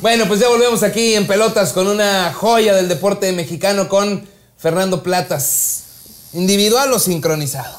Bueno, pues ya volvemos aquí en pelotas con una joya del deporte mexicano con Fernando Platas. ¿Individual o sincronizado?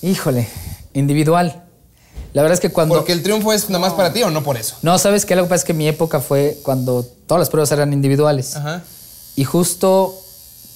Híjole, individual. La verdad es que cuando... Porque el triunfo es nada más para ti o no por eso. No, ¿sabes qué? Lo que pasa es que mi época fue cuando todas las pruebas eran individuales. Ajá. Y justo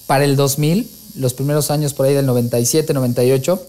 para el 2000, los primeros años por ahí del 97, 98,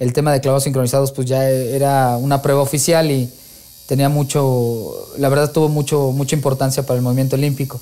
el tema de clavados sincronizados pues ya era una prueba oficial y tenía mucho, la verdad tuvo mucho, mucha importancia para el movimiento olímpico.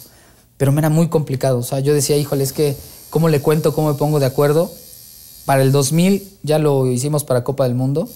Pero me era muy complicado. O sea, yo decía, híjole, es que, ¿cómo le cuento, cómo me pongo de acuerdo? Para el 2000 ya lo hicimos para Copa del Mundo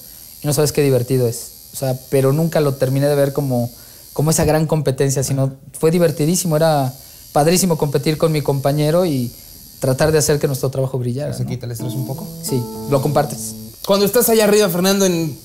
y no sabes qué divertido es. O sea, pero nunca lo terminé de ver como, como esa gran competencia, sino fue divertidísimo, era padrísimo competir con mi compañero y tratar de hacer que nuestro trabajo brillara. ¿Se ¿no? quita el estrés un poco? Sí, lo compartes. Cuando estás allá arriba, Fernando, en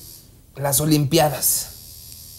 las Olimpiadas,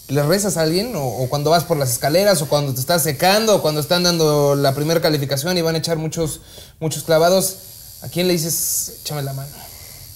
¿le rezas a alguien? ¿O, o cuando vas por las escaleras? ¿O cuando te estás secando? ¿O cuando están dando la primera calificación y van a echar muchos, muchos clavados? ¿A quién le dices, échame la mano?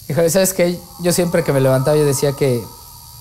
Híjole, ¿sabes qué? Yo siempre que me levantaba yo decía que,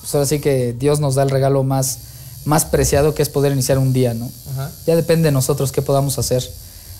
pues ahora sí que Dios nos da el regalo más, más preciado que es poder iniciar un día, ¿no? Ajá. Ya depende de nosotros qué podamos hacer.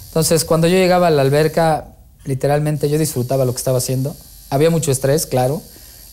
Entonces, cuando yo llegaba a la alberca, literalmente yo disfrutaba lo que estaba haciendo. Había mucho estrés, claro.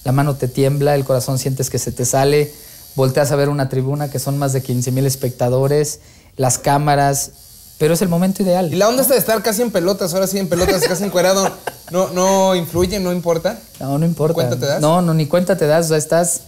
La mano te tiembla, el corazón sientes que se te sale. Volteas a ver una tribuna que son más de 15 mil espectadores, las cámaras, pero es el momento ideal. Y la onda está de estar casi en pelotas, ahora sí en pelotas, casi encuerado, no, no influye, no importa. No, no importa. ¿Cuenta te das? No, no, ni cuenta te das. O sea, estás,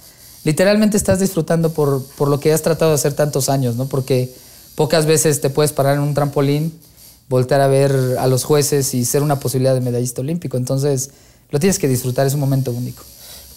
literalmente estás disfrutando por, por lo que has tratado de hacer tantos años, ¿no? Porque pocas veces te puedes parar en un trampolín, voltear a ver a los jueces y ser una posibilidad de medallista olímpico. Entonces, lo tienes que disfrutar, es un momento único.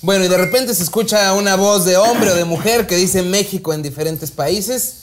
Bueno, y de repente se escucha una voz de hombre o de mujer que dice México en diferentes países.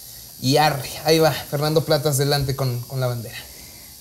Y arre, ahí va, Fernando Platas delante con, con la bandera.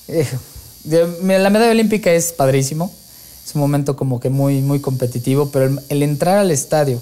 Eh, la medalla olímpica es padrísimo, es un momento como que muy, muy competitivo, pero el, el entrar al estadio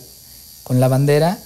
con la bandera,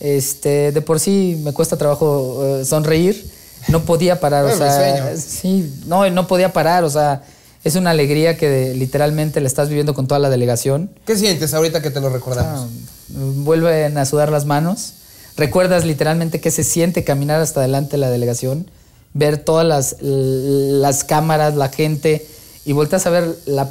este, de por sí me cuesta trabajo eh, sonreír, no podía parar, o sea, sí, no, no podía parar, o sea, es una alegría que de- literalmente la estás viviendo con toda la delegación. ¿Qué sientes ahorita que te lo recordamos? Ah, vuelven a sudar las manos. Recuerdas literalmente qué se siente caminar hasta adelante de la delegación, ver todas las, las cámaras, la gente, y vueltas a ver la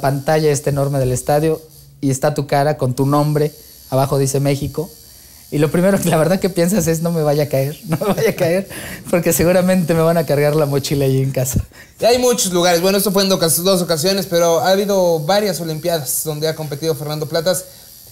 pantalla esta enorme del estadio y está tu cara con tu nombre, abajo dice México. Y lo primero que la verdad que piensas es no me vaya a caer, no me vaya a caer, porque seguramente me van a cargar la mochila ahí en casa. Y hay muchos lugares, bueno, esto fue en dos ocasiones, pero ha habido varias Olimpiadas donde ha competido Fernando Platas.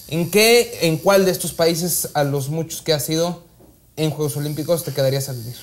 ¿En qué, en cuál de estos países, a los muchos que has ido en Juegos Olímpicos, te quedarías a vivir?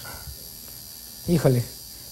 Híjole.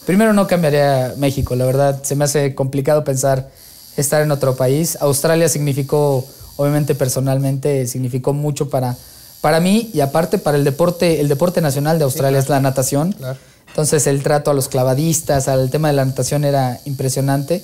Primero no cambiaría México, la verdad. Se me hace complicado pensar estar en otro país. Australia significó, obviamente personalmente, significó mucho para, para mí y aparte para el deporte, el deporte nacional de Australia es la natación. Claro. Entonces el trato a los clavadistas, al tema de la natación era impresionante.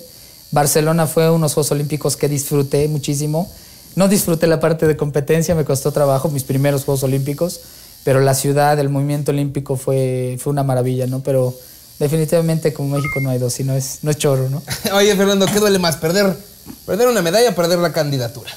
Barcelona fue unos Juegos Olímpicos que disfruté muchísimo. No disfruté la parte de competencia, me costó trabajo mis primeros Juegos Olímpicos, pero la ciudad, el movimiento olímpico fue, fue una maravilla, ¿no? Pero definitivamente como México no hay dos, y no es, no es choro, ¿no? Oye, Fernando, ¿qué duele más? ¿Perder, perder una medalla o perder la candidatura?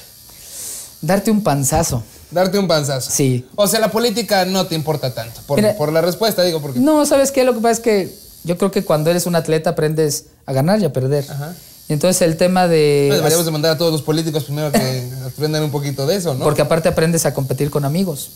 Darte un panzazo. Darte un panzazo. Sí. O sea, la política no te importa tanto. Por, Mira- por la respuesta, digo, porque. No, ¿sabes qué? Lo que pasa es que yo creo que cuando eres un atleta aprendes a ganar y a perder. Ajá. Y entonces el tema de... Pues deberíamos de mandar a todos los políticos primero que aprendan un poquito de eso, ¿no? Porque aparte aprendes a competir con amigos.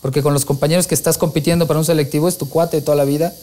Porque con los compañeros que estás compitiendo para un selectivo es tu cuate de toda la vida.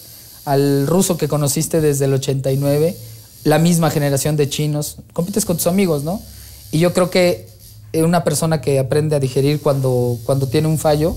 Al ruso que conociste desde el 89, la misma generación de chinos, compites con tus amigos, ¿no? Y yo creo que una persona que aprende a digerir cuando, cuando tiene un fallo,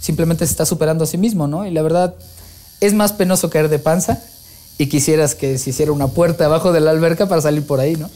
simplemente se está superando a sí mismo, ¿no? Y la verdad, es más penoso caer de panza y quisieras que se hiciera una puerta abajo de la alberca para salir por ahí, ¿no?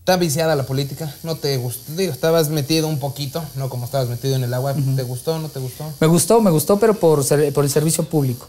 ¿Está viciada la política? ¿No te gustó? Digo, estabas metido un poquito, no como estabas metido en el agua. ¿Te gustó no te gustó? Me gustó, me gustó, pero por, por el servicio público.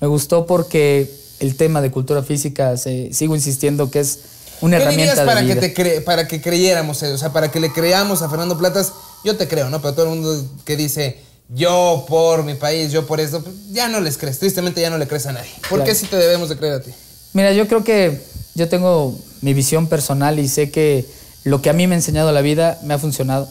Me gustó porque el tema de cultura física, se- sigo insistiendo que es una ¿Qué herramienta dirías para de que, vida. te cre- para que creyéramos eso? O sea, para que le creamos a Fernando Platas, yo te creo, ¿no? Pero todo el mundo que dice, yo por mi país, yo por esto, pues, ya no les crees. Tristemente ya no le crees a nadie. ¿Por Claro. qué sí te debemos de creer a ti? Mira, yo creo que yo tengo mi visión personal y sé que lo que a mí me ha enseñado la vida me ha funcionado.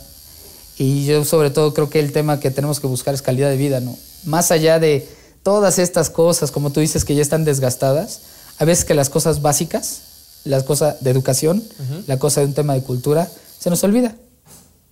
Y yo sobre todo creo que el tema que tenemos que buscar es calidad de vida, ¿no? Más allá de, todas estas cosas, como tú dices, que ya están desgastadas, a veces que las cosas básicas, las cosas de educación, la cosa de un tema de cultura, se nos olvida.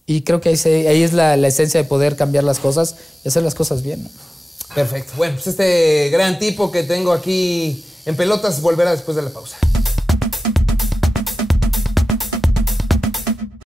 Y creo que ahí, se- ahí es la, la esencia de poder cambiar las cosas y hacer las cosas bien. ¿no? Perfecto. Bueno, pues este gran tipo que tengo aquí en pelotas volverá después de la pausa.